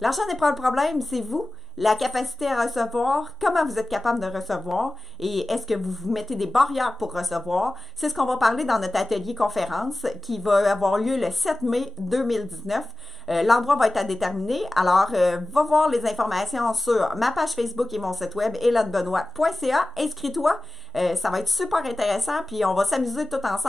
L'argent n'est pas le problème, c'est vous. La capacité à recevoir, comment vous êtes capable de recevoir et est-ce que vous vous mettez des barrières pour recevoir? C'est ce qu'on va parler dans notre atelier conférence qui va avoir lieu le 7 mai 2019. Euh, l'endroit va être à déterminer. Alors, euh, va voir les informations sur ma page Facebook et mon site web elodebenoit.ca. Inscris-toi. Euh, ça va être super intéressant puis on va s'amuser tout ensemble.